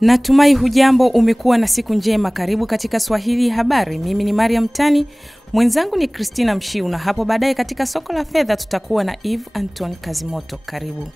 Natumai hujambo, umekuwa na siku njema. Karibu katika Swahili Habari. Mimi ni Mariam Tani, mwenzangu ni kristina Mshiu, na hapo baadaye katika soko la fedha tutakuwa na Eve Anton Kazimoto. Karibu.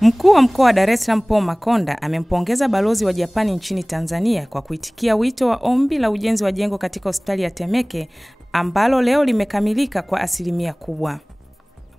Mkuu wa mkoa wa Dar es Salaam Paul Makonda amempongeza balozi wa Japani nchini Tanzania kwa kuitikia wito wa ombi la ujenzi wa jengo katika hospitali ya Temeke ambalo leo limekamilika kwa asilimia kubwa.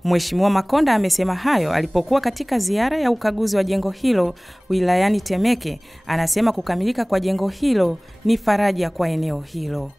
Mheshimiwa Makonda amesema hayo alipokuwa katika ziara ya ukaguzi wa jengo hilo wilayani Temeke. Anasema kukamilika kwa jengo hilo ni faraja kwa eneo hilo.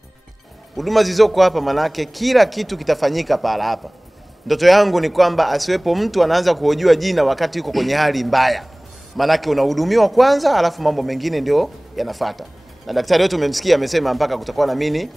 Huduma zilizoko hapa, manake kila kitu kitafanyika pahala hapa. Ndoto yangu ni kwamba asiwepo mtu anaanza kuhojiwa jina wakati yuko kwenye hali mbaya, manake unahudumiwa kwanza, alafu mambo mengine ndio yanafata. Na daktari wetu umemsikia amesema mpaka kutakuwa na mini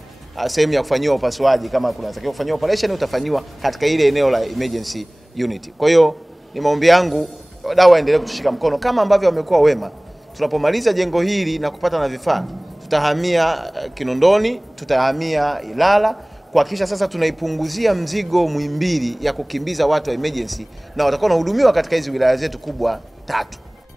sehemu ya kufanyiwa upasuaji. Kama kunatakiwa kufanyiwa operation utafanyiwa katika ile eneo la emergency unit. Kwa hiyo ni maombi yangu wadau waendelee kutushika mkono kama ambavyo wamekuwa wema. Tunapomaliza jengo hili na kupata na vifaa, tutahamia uh, Kinondoni, tutahamia Ilala kuhakikisha sasa tunaipunguzia mzigo Muhimbili ya kukimbiza watu wa emergency na watakuwa wanahudumiwa katika hizi wilaya zetu kubwa tatu.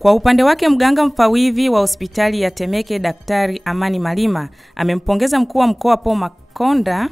Kwa upande wake mganga mfawidhi wa hospitali ya Temeke Daktari Amani Malima amempongeza mkuu wa mkoa Paul Makonda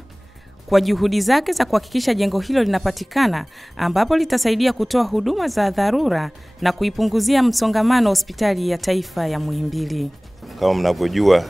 kwa juhudi zake za kuhakikisha jengo hilo linapatikana ambapo litasaidia kutoa huduma za dharura na kuipunguzia msongamano hospitali ya taifa ya Muhimbili. Kama mnavyojua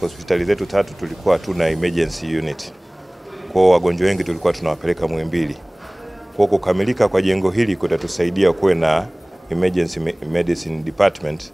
hospitali zetu tatu tulikuwa hatuna emergency unit, kwa wagonjwa wengi tulikuwa tunawapeleka Muhimbili. Kwa kukamilika kwa jengo hili kutatusaidia kuwe na emergency medicine department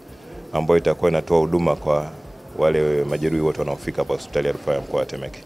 ambayo itakuwa inatoa huduma kwa wale majeruhi wote wanaofika hapa hospitali ya rufaa ya mkoa wa Temeke.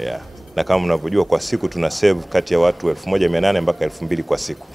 Yeah. Na kama mnavyojua kwa siku tuna save kati ya watu 1800 mpaka 2000 kwa siku,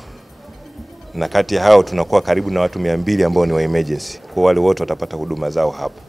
na kati ya hao tunakuwa karibu na watu 200 ambao ni wa emergency. Kwa wale wote watapata huduma zao hapa.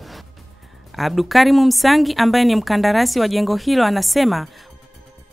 Abdukarimu Msangi ambaye ni mkandarasi wa jengo hilo anasema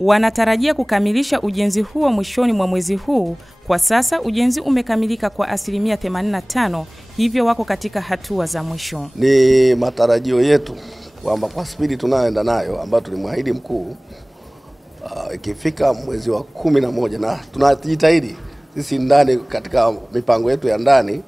wanatarajia kukamilisha ujenzi huo mwishoni mwa mwezi huu. Kwa sasa ujenzi umekamilika kwa asilimia 85, hivyo wako katika hatua za mwisho. Ni matarajio yetu kwamba kwa spidi tunayoenda nayo ambayo tulimwahidi mkuu, uh, ikifika mwezi wa kumi na moja na tunajitahidi sisi ndani katika mipango yetu ya ndani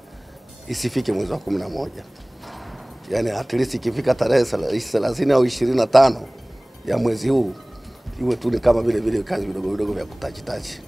isifike mwezi wa kumi na moja yani at least ikifika tarehe 30 au 25 ya mwezi huu iwe tu ni kama vile vile kazi vidogo vidogo vya kutachitachi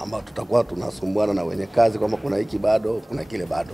ambao tutakuwa tunasumbuana na wenye kazi kwamba kuna hiki bado, kuna kile bado,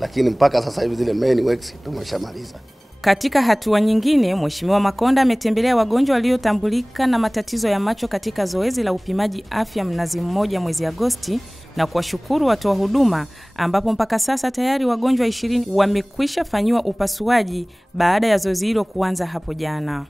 lakini mpaka sasa hivi zile main works tumeshamaliza. Katika hatua nyingine, Mheshimiwa Makonda ametembelea wagonjwa waliotambulika na matatizo ya macho katika zoezi la upimaji afya Mnazi Mmoja mwezi Agosti na kuwashukuru watoa huduma ambapo mpaka sasa tayari wagonjwa 20 wamekwisha fanyiwa upasuaji baada ya zoezi hilo kuanza hapo jana.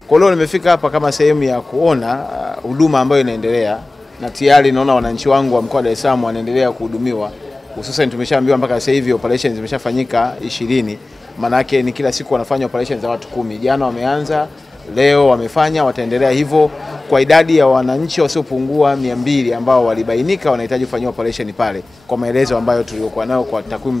Kwa leo nimefika hapa kama sehemu ya kuona huduma uh, ambayo inaendelea na tayari naona wananchi wangu wa mkoa wa Dar es Salaam wanaendelea kuhudumiwa, hususan tumeshaambiwa mpaka sasa hivi operations zimeshafanyika 20. Manake ni kila siku wanafanya operations za watu kumi. Jana wameanza, leo wamefanya, wataendelea hivyo kwa idadi ya wananchi wasiopungua 200 ambao walibainika wanahitaji kufanyiwa operation pale, kwa maelezo ambayo tuliokuwa nayo kwa takwimu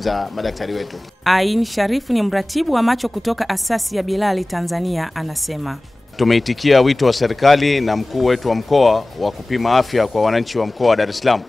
za madaktari wetu. Ain Sharifu ni mratibu wa macho kutoka asasi ya Bilali Tanzania, anasema tumeitikia wito wa serikali na mkuu wetu wa mkoa wa kupima afya kwa wananchi wa mkoa wa Dar es Salaam.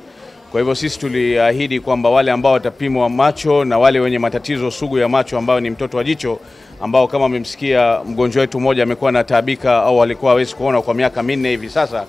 Kwa hivyo sisi tuliahidi kwamba wale ambao watapimwa macho na wale wenye matatizo sugu ya macho ambayo ni mtoto wa jicho ambao kama amemsikia mgonjwa wetu mmoja amekuwa anataabika au alikuwa hawezi kuona kwa miaka minne hivi sasa,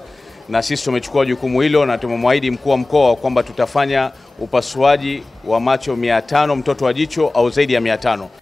na sisi tumechukua jukumu hilo na tumemwahidi mkuu wa mkoa kwamba tutafanya upasuaji wa macho 500 mtoto wa jicho au zaidi ya 500.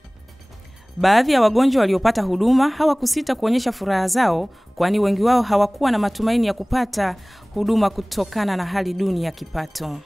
Baadhi ya wagonjwa waliopata huduma hawakusita kuonyesha furaha zao, kwani wengi wao hawakuwa na matumaini ya kupata huduma kutokana na hali duni ya kipato.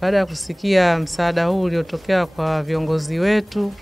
Baada ya kusikia msaada huu uliotokea kwa viongozi wetu,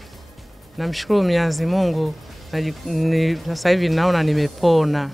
namshukuru Mwenyezi Mungu na sasa hivi naona nimepona.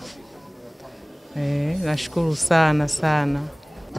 E, nashukuru sana sana.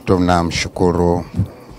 Tunamshukuru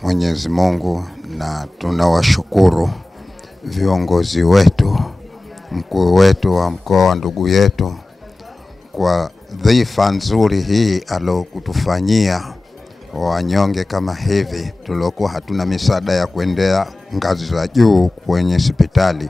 Mwenyezi Mungu na tunawashukuru viongozi wetu, mkuu wetu wa mkoa, ndugu yetu, kwa dhifa nzuri hii alokutufanyia wanyonge kama hivi, tuliokuwa hatuna misaada ya kuendea ngazi za juu kwenye hospitali.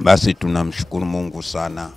Basi tunamshukuru Mungu sana,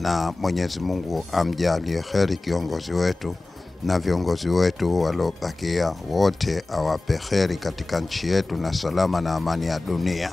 na Mwenyezi Mungu amjalie heri kiongozi wetu na viongozi wetu waliobakia wote, awape heri katika nchi yetu na salama na amani ya dunia.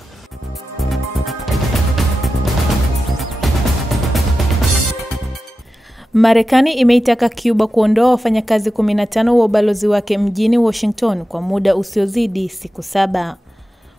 Marekani imeitaka Cuba kuondoa wafanyakazi 15 wa ubalozi wake mjini Washington kwa muda usiozidi siku saba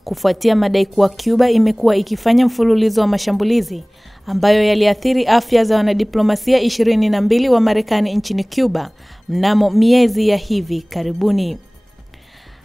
kufuatia madai kuwa Cuba imekuwa ikifanya mfululizo wa mashambulizi ambayo yaliathiri afya za wanadiplomasia 22 wa Marekani nchini Cuba mnamo miezi ya hivi karibuni.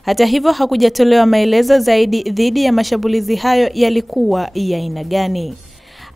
Hata hivyo, hakujatolewa maelezo zaidi dhidi ya mashambulizi hayo yalikuwa ya aina gani.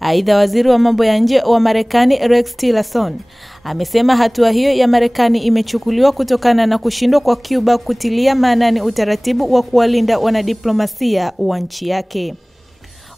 Aidha, waziri wa mambo ya nje wa Marekani Rex Tillerson amesema hatua hiyo ya Marekani imechukuliwa kutokana na kushindwa kwa Cuba kutilia maanani utaratibu wa kuwalinda wanadiplomasia wa nchi yake.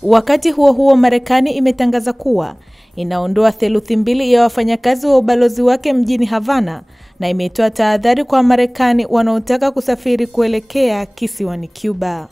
Wakati huo huo, Marekani imetangaza kuwa inaondoa theluthi mbili ya wafanyakazi wa ubalozi wake mjini Havana na imetoa tahadhari kwa Marekani wanaotaka kusafiri kuelekea kisiwani Cuba.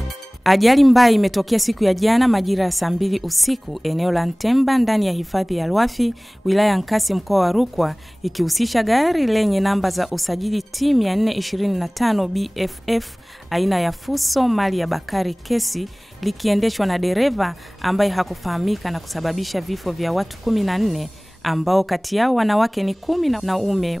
Ajali mbaya imetokea siku ya jana majira ya saa mbili usiku eneo la Ntemba ndani ya hifadhi ya Lwafi wilaya ya Nkasi mkoa wa Rukwa ikihusisha gari lenye namba za usajili T 425 BFF aina ya Fuso mali ya Bakari Kesi likiendeshwa na dereva ambaye hakufahamika na kusababisha vifo vya watu 14 ambao kati yao wanawake ni kumi na ume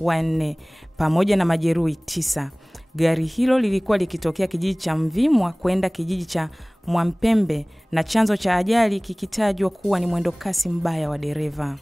wanne pamoja na majeruhi tisa. Gari hilo lilikuwa likitokea kijiji cha Mvimwa kwenda kijiji cha Mwampembe na chanzo cha ajali kikitajwa kuwa ni mwendo kasi mbaya wa dereva.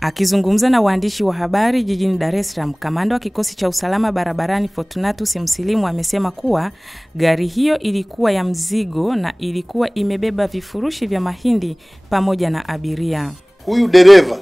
Akizungumza na waandishi wa habari jijini Dar es Salaam, kamanda wa kikosi cha usalama barabarani Fortunatus Msilimu amesema kuwa gari hiyo ilikuwa ya mzigo na ilikuwa imebeba vifurushi vya mahindi pamoja na abiria. Huyu dereva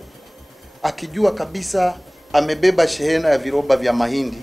akijua kabisa amebeba shehena ya viroba vya mahindi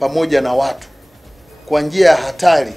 pamoja na watu kwa njia ya hatari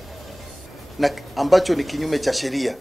na ambacho ni kinyume cha sheria,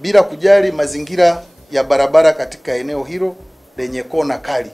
bila kujali mazingira ya barabara katika eneo hilo lenye kona kali,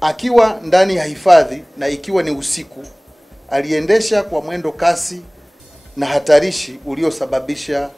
akiwa ndani ya hifadhi na ikiwa ni usiku, aliendesha kwa mwendo kasi na hatarishi uliosababisha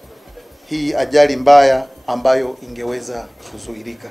hii ajali mbaya ambayo ingeweza kuzuilika.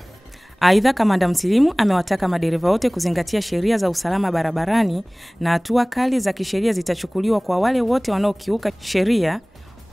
Aidha, kamanda Msilimu amewataka madereva wote kuzingatia sheria za usalama barabarani na hatua kali za kisheria zitachukuliwa kwa wale wote wanaokiuka sheria,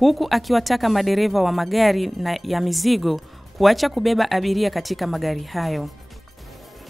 huku akiwataka madereva wa magari na ya mizigo kuacha kubeba abiria katika magari hayo.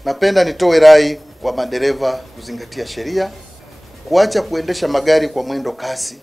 Napenda nitoe rai kwa madereva kuzingatia sheria, kuacha kuendesha magari kwa mwendo kasi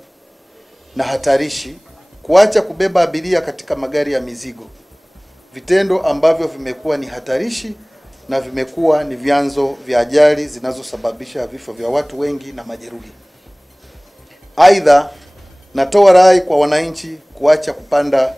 na hatarishi, kuacha kubeba abiria katika magari ya mizigo vitendo ambavyo vimekuwa ni hatarishi na vimekuwa ni vyanzo vya ajali zinazosababisha vifo vya watu wengi na majeruhi. Aidha, natoa rai kwa wananchi kuacha kupanda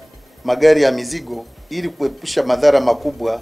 magari ya mizigo ili kuepusha madhara makubwa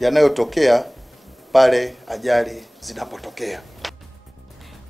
yanayotokea pale ajali zinapotokea.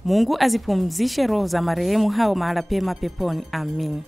Mungu azipumzishe roho za marehemu hao mahala pema peponi. Amin.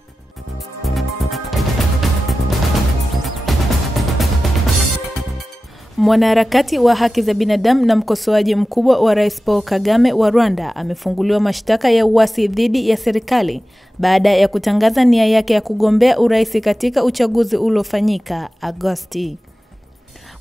Mwanaharakati wa haki za binadamu na mkosoaji mkubwa wa Rais Paul Kagame wa Rwanda amefunguliwa mashtaka ya uasi dhidi ya serikali baada ya kutangaza nia yake ya kugombea urais katika uchaguzi uliofanyika Agosti.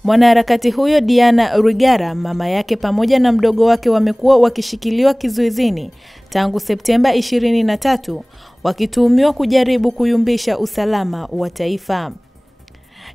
Mwanaharakati huyo Diana Rwigara, mama yake pamoja na mdogo wake wamekuwa wakishikiliwa kizuizini tangu Septemba 23 wakituhumiwa kujaribu kuyumbisha usalama wa taifa.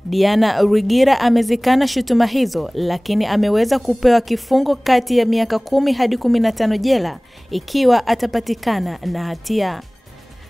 Diana rwigira amezikana shutuma hizo, lakini ameweza kupewa kifungo kati ya miaka kumi hadi kumi na tano jela ikiwa atapatikana na hatia.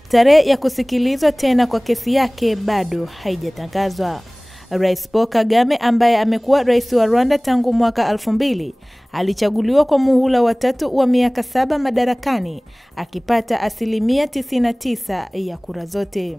Tarehe ya kusikilizwa tena kwa kesi yake bado haijatangazwa. Rais Paul Kagame ambaye amekuwa rais wa Rwanda tangu mwaka elfu mbili alichaguliwa kwa muhula wa tatu wa miaka saba madarakani akipata asilimia 99 ya kura zote.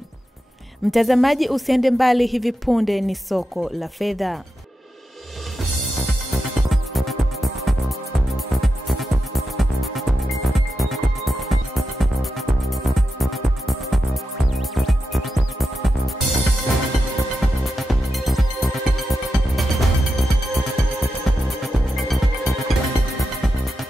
Mtazamaji, usiende mbali, hivi punde ni soko la fedha.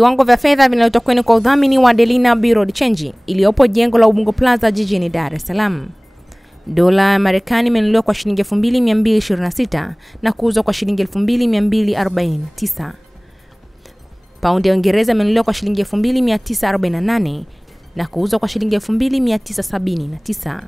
Viwango vya fedha vinaletwa kwenu kwa udhamini wa Delina Bureau de Change iliyopo jengo la Ubungo Plaza jijini Dar es Salaam. Dola ya Marekani imenunuliwa kwa shilingi 2226 na kuuzwa kwa shilingi 2249. Paundi ya Uingereza imenunuliwa kwa shilingi 2948 na kuuzwa kwa shilingi 2979.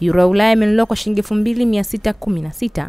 Euro ya Ulaya imenunuliwa kwa shilingi 2616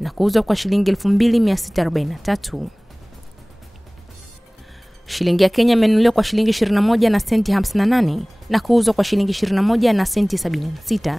na kuuzwa kwa shilingi 2643. Shilingi ya Kenya imenunuliwa kwa shilingi 21 na senti 58 na kuuzwa kwa shilingi 21 na senti 76.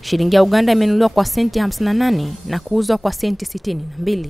Shilingi ya Uganda imenunuliwa kwa senti 58 na kuuzwa kwa senti 62.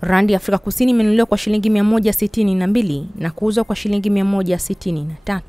Randi ya Afrika Kusini imenunuliwa kwa shilingi 162 na kuuzwa kwa shilingi 163.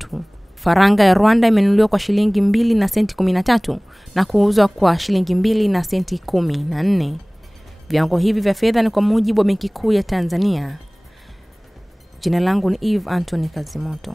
Faranga ya Rwanda imenunuliwa kwa shilingi 2 na senti 13 na kuuzwa kwa shilingi 2 na senti 14. Viwango hivi vya fedha ni kwa mujibu wa Benki Kuu ya Tanzania. Jina langu ni Eve Anthony Kazimoto.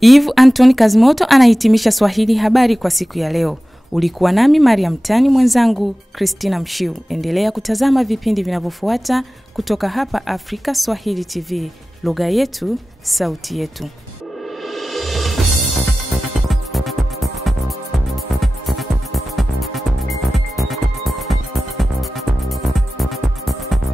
Eve Anthony Kazimoto anahitimisha Swahili habari kwa siku ya leo. Ulikuwa nami Mariam Tani, mwenzangu Christina Mshiu. Endelea kutazama vipindi vinavyofuata kutoka hapa Afrika Swahili TV, lugha yetu, sauti yetu.